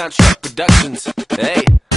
Contract Productions. Hey.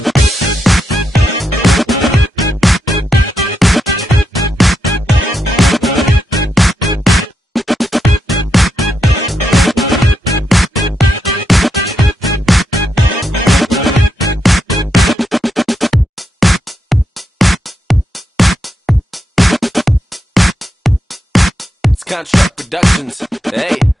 Contract Productions. Hey.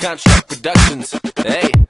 Contract Productions. Hey.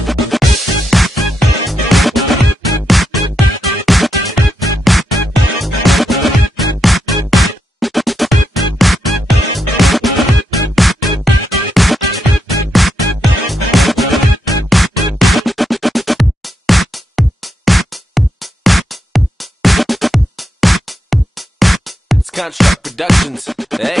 Construct Productions. Hey.